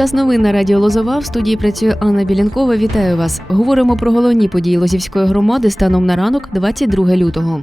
Час новин на радіо Лозова в студії працює Анна Білянкова. Вітаю вас. Говоримо про головні події Лозівської громади станом на ранок, 22 лютого.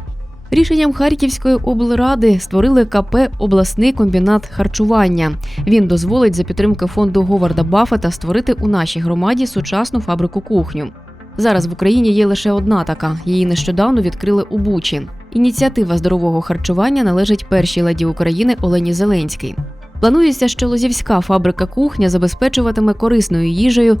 Рішенням Харківської облради створили КП Обласний комбінат харчування. Він дозволить за підтримки фонду Говарда Баффета створити у нашій громаді сучасну фабрику кухню. Зараз в Україні є лише одна така. Її нещодавно відкрили у Бучі. Ініціатива здорового харчування належить першій леді України Олені Зеленській. Планується, що Лозівська фабрика кухня забезпечуватиме корисною їжею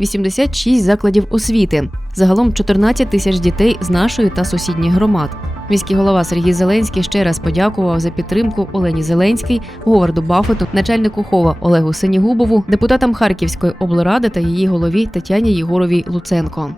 86 закладів освіти, загалом 14 тисяч дітей з нашої та сусідніх громад. Міський голова Сергій Зеленський ще раз подякував за підтримку Олені Зеленській, Говарду Бафету, начальнику хова Олегу Синігубову, депутатам Харківської облради та її голові Тетяні Єгоровій Луценко.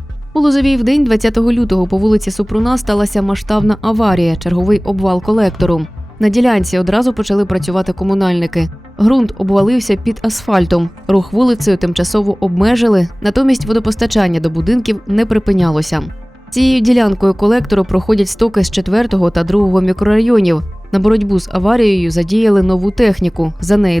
У Лозовій в день 20 лютого по вулиці Супруна сталася масштабна аварія, черговий обвал колектору. На ділянці одразу почали працювати комунальники. Грунт обвалився під асфальтом. Рух вулицею тимчасово обмежили, натомість водопостачання до будинків не припинялося. Цією ділянкою колектору проходять стоки з 4 та 2 мікрорайонів. На боротьбу з аварією задіяли нову техніку. За неї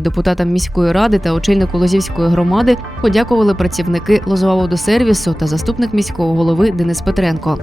депутатам міської ради та очільнику Лозівської громади подякували працівники Лозоваводосервісу та заступник міського голови Денис Петренко.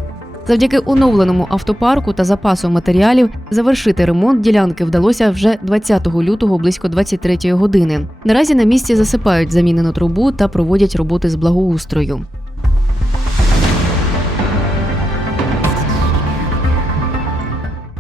Завдяки оновленому автопарку та запасу матеріалів завершити ремонт ділянки вдалося вже 20 лютого близько 23 години. Наразі на місці засипають замінену трубу та проводять роботи з благоустрою.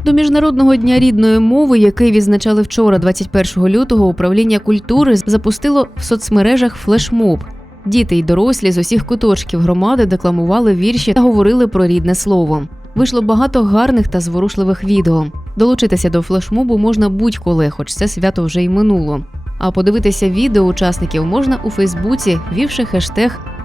До міжнародного дня рідної мови, який відзначали вчора, 21 лютого, управління культури запустило в соцмережах флешмоб. Діти й дорослі з усіх куточків громади декламували вірші та говорили про рідне слово. Вийшло багато гарних та зворушливих відео. Долучитися до флешмобу можна будь-коли, хоч це свято вже й минуло. А подивитися відео учасників можна у Фейсбуці, вівши хештег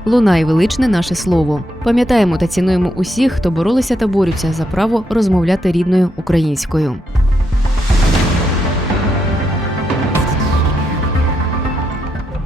Лунає величне наше слово. Пам'ятаємо та цінуємо усіх, хто боролися та борються за право розмовляти рідною українською.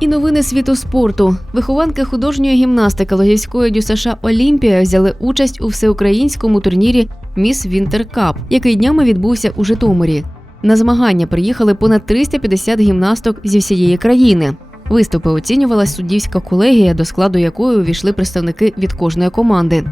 І новини світу спорту. Вихованки художньої гімнастики Логівської ДЮСШ Олімпія взяли участь у всеукраїнському турнірі Міс Вінтер Кап, який днями відбувся у Житомирі. На змагання приїхали понад 350 гімнасток зі всієї країни. Виступи оцінювала суддівська колегія, до складу якої увійшли представники від кожної команди.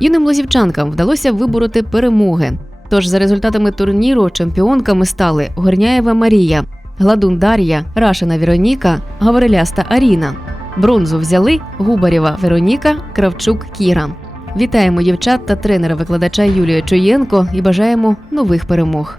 Юним лозівчанкам вдалося вибороти перемоги. Тож за результатами турніру чемпіонками стали Горняєва Марія, Гладун Дар'я, Рашина Вероніка, Гавриляста Аріна. Бронзу взяли Губарєва Вероніка, Кравчук Кіра. Вітаємо дівчат та тренера-викладача Юлія Чуєнко і бажаємо нових перемог.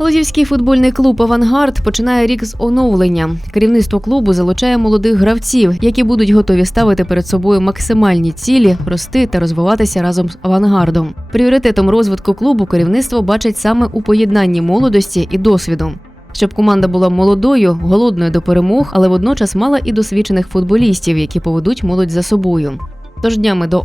Лозівський футбольний клуб Авангард починає рік з оновлення. Керівництво клубу залучає молодих гравців, які будуть готові ставити перед собою максимальні цілі, рости та розвиватися разом з авангардом. Пріоритетом розвитку клубу керівництво бачить саме у поєднанні молодості і досвіду. Щоб команда була молодою, голодною до перемог, але водночас мала і досвідчених футболістів, які поведуть молодь за собою. Тож днями до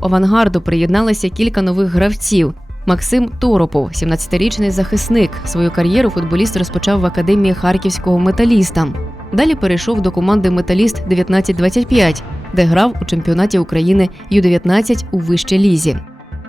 авангарду приєдналися кілька нових гравців. Максим Торопов, 17-річний захисник. Свою кар'єру футболіст розпочав в академії харківського металіста. Далі перейшов до команди Металіст 1925, де грав у чемпіонаті України Ю-19 у вищій лізі.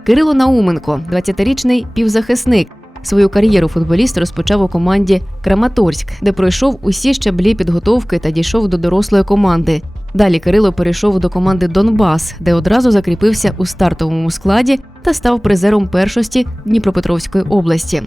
Кирило Науменко, 20-річний півзахисник. Свою кар'єру футболіст розпочав у команді Краматорськ, де пройшов усі щаблі підготовки та дійшов до дорослої команди. Далі Кирило перейшов до команди Донбас, де одразу закріпився у стартовому складі та став призером першості Дніпропетровської області.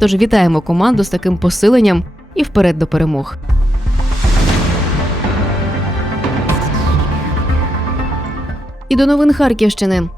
Тож вітаємо команду з таким посиленням і вперед до перемог. І до новин Харківщини.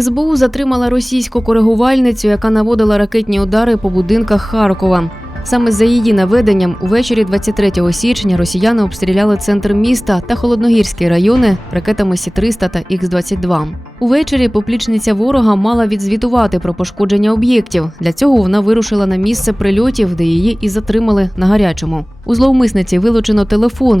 СБУ затримала російську коригувальницю, яка наводила ракетні удари по будинках Харкова. Саме за її наведенням увечері 23 січня росіяни обстріляли центр міста та холодногірські райони ракетами Сі-300 та Х-22. Увечері поплічниця ворога мала відзвітувати про пошкодження об'єктів. Для цього вона вирушила на місце прильотів, де її і затримали на гарячому. У зловмисниці вилучено телефон,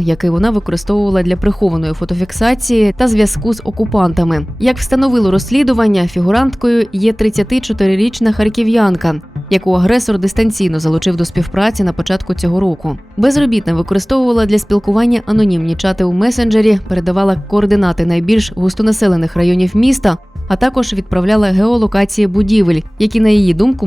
який вона використовувала для прихованої фотофіксації та зв'язку з окупантами. Як встановило розслідування, фігуранткою є 34-річна харків'янка, яку агресор дистанційно залучив до співпраці на початку цього року. Безробітна використовувала для спілкування анонімні чати у месенджері, передавала координати найбільш густонаселених районів міста, а також відправляла геолокації будівель, які на її думку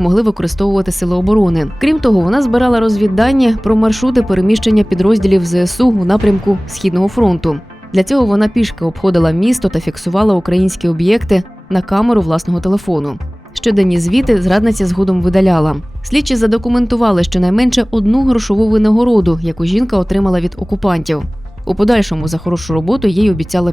могли використовувати сили оборони. Крім того, вона збирала розвіддані про маршрути переміщення підрозділів ЗСУ у напрямку східного фронту. Для цього вона пішки обходила місто та фіксувала українські об'єкти на камеру власного телефону. Щоденні звіти зрадниця згодом видаляла. Слідчі задокументували щонайменше одну грошову винагороду, яку жінка отримала від окупантів. У подальшому за хорошу роботу їй обіцяли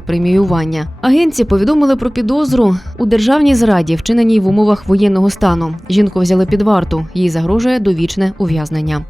преміювання. Агенці повідомили про підозру у державній зраді, вчиненій в умовах воєнного стану. Жінку взяли під варту. Їй загрожує довічне ув'язнення.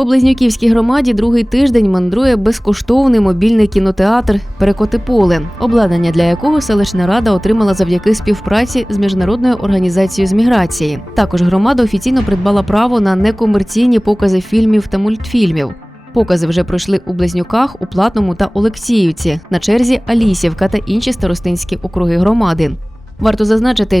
По Близнюківській громаді другий тиждень мандрує безкоштовний мобільний кінотеатр Перекоти поле, обладнання для якого селищна рада отримала завдяки співпраці з міжнародною організацією з міграції. Також громада офіційно придбала право на некомерційні покази фільмів та мультфільмів. Покази вже пройшли у Близнюках, у Платному та Олексіївці. На черзі Алісівка та інші старостинські округи громади. Варто зазначити,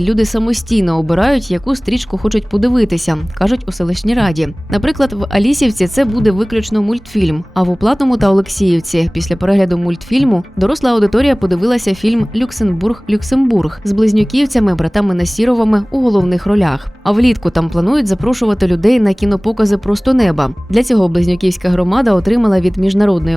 люди самостійно обирають, яку стрічку хочуть подивитися, кажуть у селищній раді. Наприклад, в Алісівці це буде виключно мультфільм. А в Уплатному та Олексіївці після перегляду мультфільму доросла аудиторія подивилася фільм Люксембург Люксембург з близнюківцями, братами Насіровими у головних ролях. А влітку там планують запрошувати людей на кінопокази просто неба. Для цього близнюківська громада отримала від міжнародної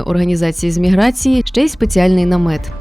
організації з міграції ще й спеціальний намет.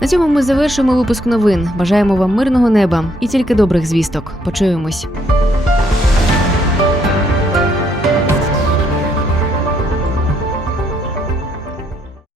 На цьому ми завершуємо випуск новин. Бажаємо вам мирного неба і тільки добрих звісток. Почуємось.